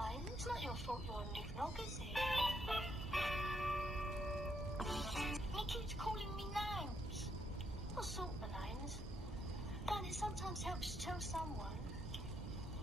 Anyway, it's not your fault you're a knick-knock, is it? He keeps calling me names. What sort of names? Don't it sometimes helps to tell someone?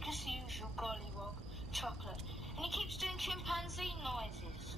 Just the usual gollywog, chocolate. And he keeps doing chimpanzee noises.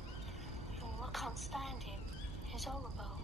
Oh, I can't stand him. He's horrible.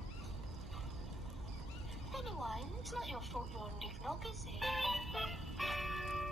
Anyway, it's not your fault you're a knick-knock, is it?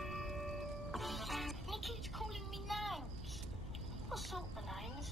He keeps calling me names. What sort of names?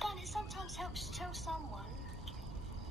Don't it sometimes helps to tell someone?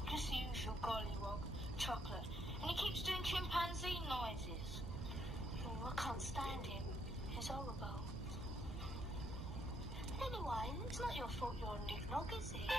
Just the usual gollywog, chocolate. And he keeps doing chimpanzee noises. Oh, I can't stand him. He's horrible. Anyway, it's not your fault you're a knick-knock, is it?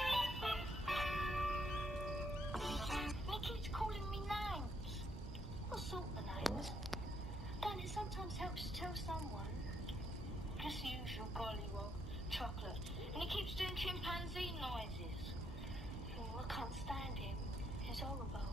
He keeps calling me names. What sort of names? Sometimes helps to tell someone? Just the usual gollywog, chocolate. And he keeps doing chimpanzee noises. Oh, I can't stand him. He's horrible.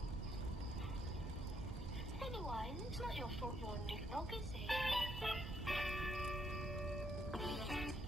Anyway, it's not your fault you're a knick-knock, is it?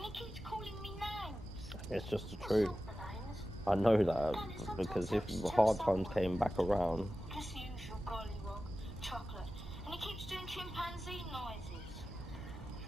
He keeps calling me names. It's just the truth. sort of names? I know that because if the hard times came back around, Just the usual gollywog, chocolate. And he keeps doing chimpanzee noises.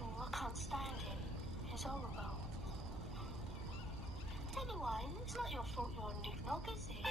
Oh, I can't stand him. He's horrible. Anyway, it's not your it?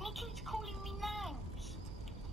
He keeps calling me names.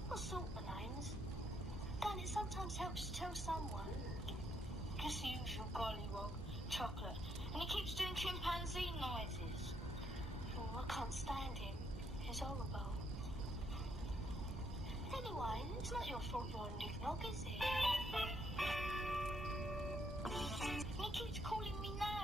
What sort of names? Don't it sometimes helps to tell someone? Just the usual gollywog, chocolate. And he keeps doing chimpanzee noises. Oh, I can't stand him. He's horrible. Anyway, it's not your fault you're a knick-knock, is it? He keeps calling me names.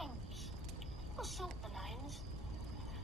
What sort of names?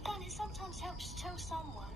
Don't it sometimes helps to tell someone?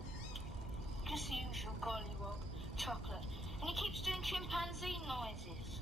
Just the usual gollywog, chocolate. And he keeps doing chimpanzee noises.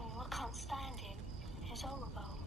Oh, I can't stand him. He's horrible.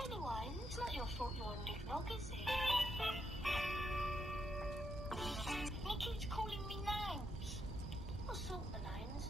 Anyway, it's not your fault you're a knick-knock, is it? He keeps calling me names. What sort of names?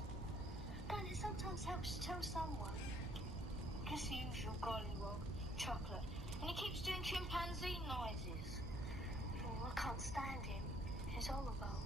Don't it sometimes helps to tell someone? Just the usual gollywog, chocolate. And he keeps doing chimpanzee noises. Oh, I can't stand him. He's all about.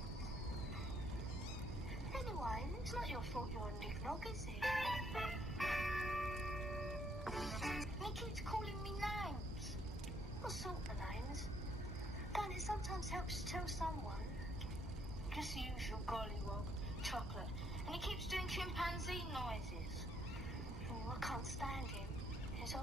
Anyway, it's not your fault you're a knick-knock, is it? He keeps calling me names. What sort of names? Don't it sometimes helps to tell someone? Just the usual gollywog, chocolate. And he keeps doing chimpanzee noises. Oh, I can't stand him. He's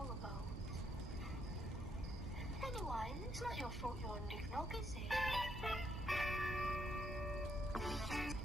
Anyway, it's not your fault you're a knick-knock, is it?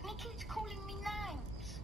He keeps calling me names.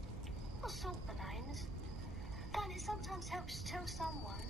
What sort of names? Don't it sometimes helps to tell someone?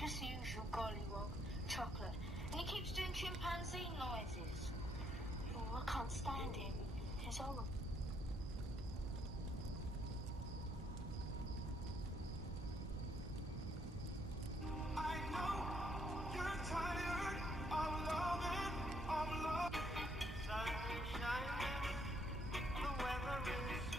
Just the usual gollywog, chocolate. And he keeps doing chimpanzee noises. Oh, I can't stand him. He's horrible.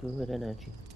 Good energy.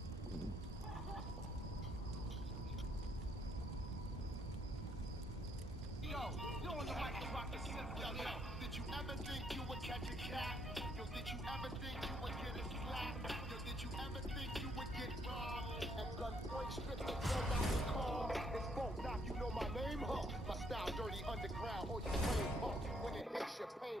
Did you ever think you would get a slap? Or did you ever think you would get robbed? And gunpoint, stripped the gun out the car. It's both knock, you know my name, huh? My style dirty underground, or you playing punk. When it hits your pain,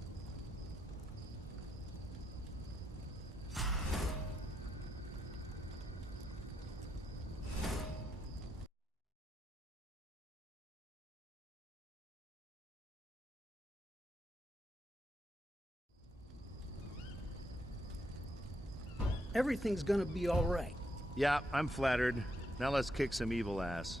everything's gonna be alright. Yeah, I'm flattered. Now let's kick some evil ass.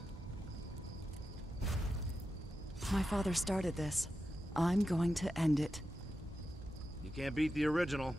My father started this. I'm going to end it. You can't beat the original.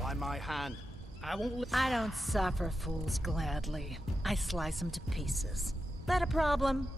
By my hand. I won't let I don't suffer fools gladly. I slice them to pieces. That a problem?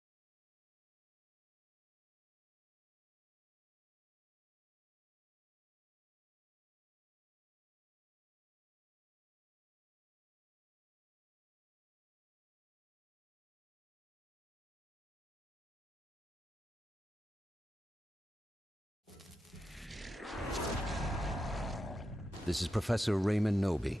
This is Professor Raymond Knowby.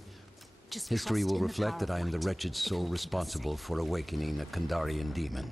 Just History will reflect that I am the wretched soul responsible for awakening the Kandarian demon.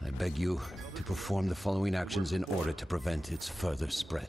I beg you to perform the following actions in order to prevent its further spread.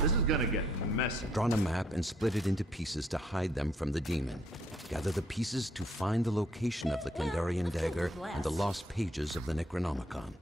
This is gonna get messy. Draw on a map and split it into pieces to hide them from the demon. Gather the pieces to find the location of the Kandarian dagger and the lost pages of the Necronomicon.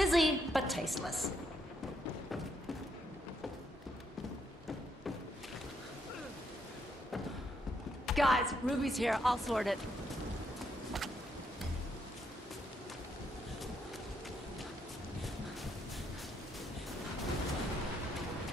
Fizzy, but tasteless. Guys, Ruby's here. I'll sort it.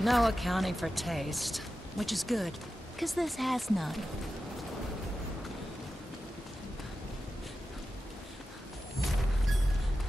No accounting for taste, which is good, because this has none.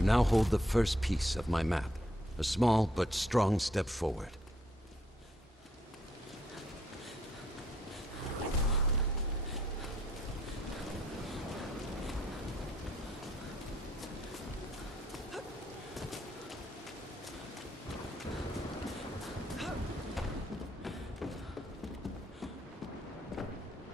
You now hold the first piece of my map. A small but strong step forward.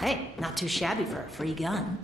Hey, not too shabby for a free gun.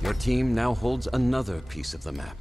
Your team now holds another piece of the map.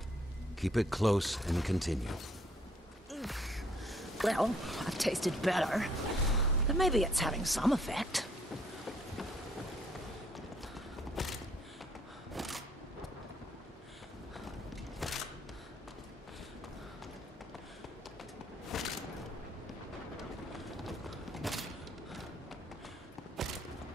Keep it close and continue. Well, I've tasted better. But maybe it's having some effect.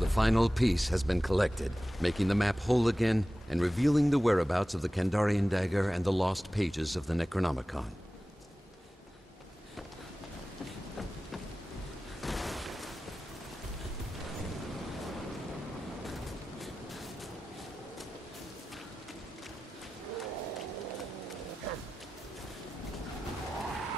The final piece has been collected, making the map whole again and revealing the whereabouts of the Kandarian dagger and the lost pages of the Necronomicon.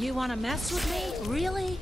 You want to mess with me? Really?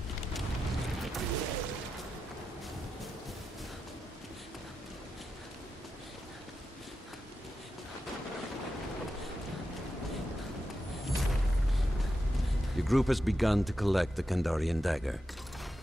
Your group has begun to collect the Kandarian dagger,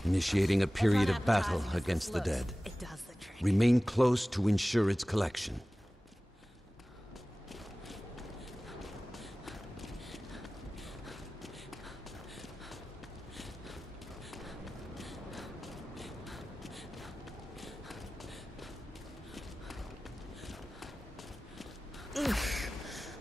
initiating a period of battle against the dead. It does the trick. Remain close to ensure its collection.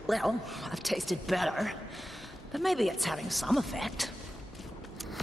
Well, I've tasted better. But maybe it's having some effect.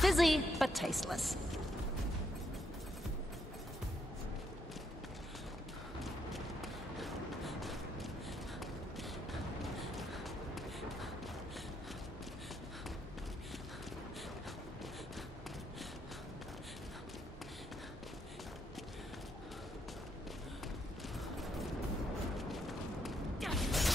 Fizzy, but tasteless.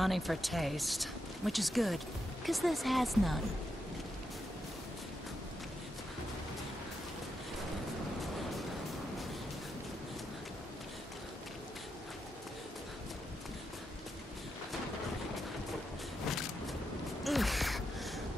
Accounting for taste, which is good, because this has none.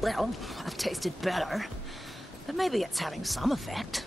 Well, I've tasted better. But maybe it's having some effect.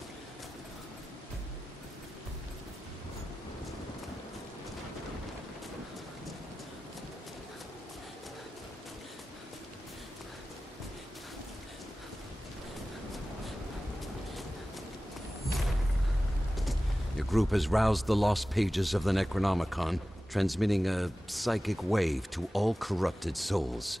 Your group has roused the lost pages of the Necronomicon, transmitting a psychic wave to all corrupted souls.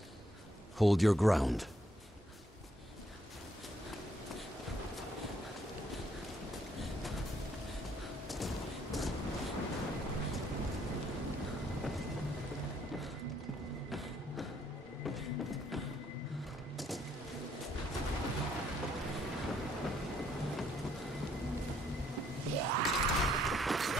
Hold your ground.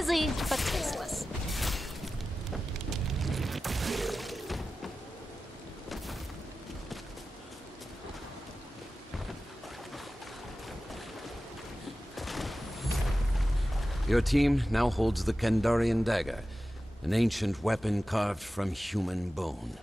But tasteless. Your team now holds the Kandarian dagger, an ancient weapon carved from human bone.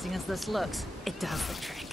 Unappetizing as this looks, it does the trick.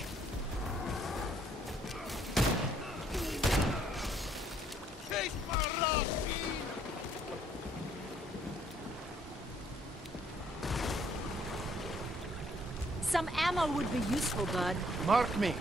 Some ammo would be useful, bud. Mark me.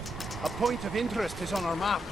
A point of interest is on our map.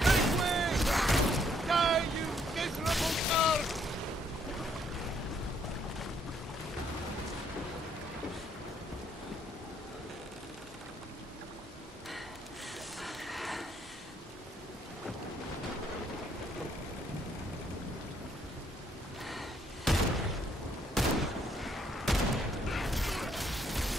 Make way! Die, you miserable cur!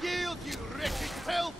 Yield, you wretched filth!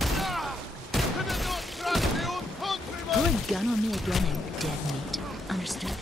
Ah! Could it not trust the own countrymen? Good gun on me again and dead meat. Understood?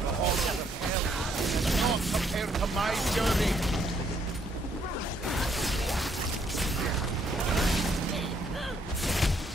The halls of hell not compared to my journey.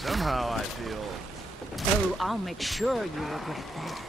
Somehow I feel Oh, I'll make sure you regret that.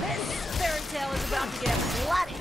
This fairy tale is about to get bloody.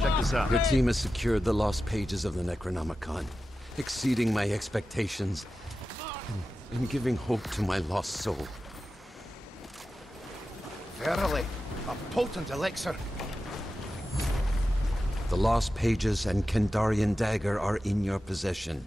check this out. Your team has secured the lost pages of the Necronomicon, exceeding my expectations and, and giving hope to my lost soul. Verily, a potent elixir. The lost pages and Kandarian dagger are in your possession.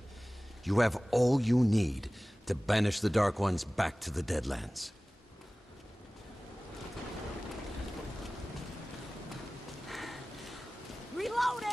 You have all you need to banish the Dark Ones back to the Deadlands. Reloading!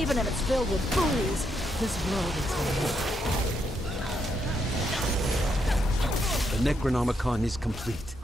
Even if it's filled with booze, this world is The Necronomicon is complete.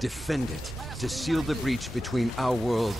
Defend it to seal the breach between our world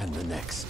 and the next.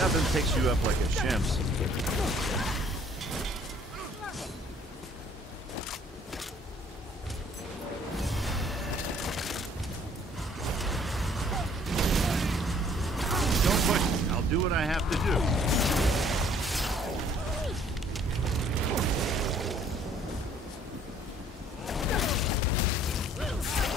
Nothing picks you up like a shimps.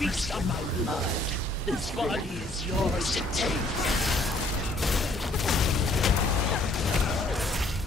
Feast on my blood. This body is yours to take.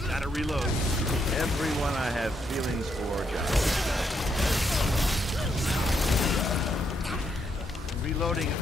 Gotta reload. Everyone I have feelings for, Josh. Reloading.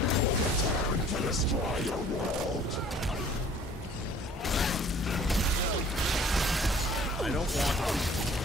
I don't want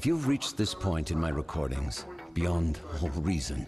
If you've reached this point in my recordings, beyond all reason,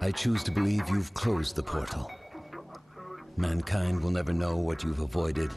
I choose to believe you've closed the portal. Mankind will never know what you've avoided,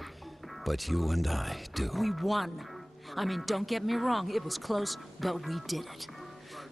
but you and I do. We won. I mean, don't get me wrong, it was close, but we did it.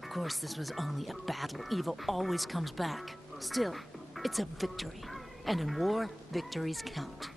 Of course, this was only a battle. Evil always comes back. Still, it's a victory. And in war, victories count.